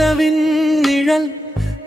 நிலவின் நிழல்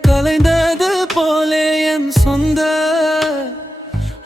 கலைந்தது போலே என் சொந்த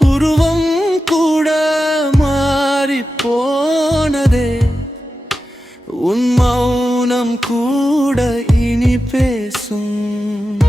உருவம் கூட மாறி போனதே உன் மௌனம் கூட இனி பேசும்.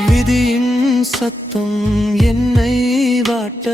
விதியின் சத்தம் என்னை வாட்ட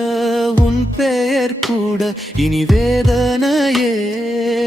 உன் பெயர் கூட இனி வேதனையே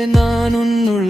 நான் உன்னுள்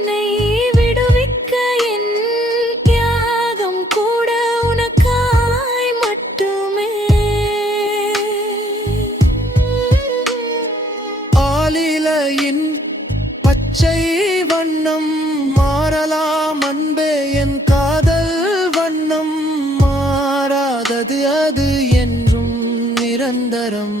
என்றும் நிரந்தரம்.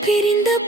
பிரிந்த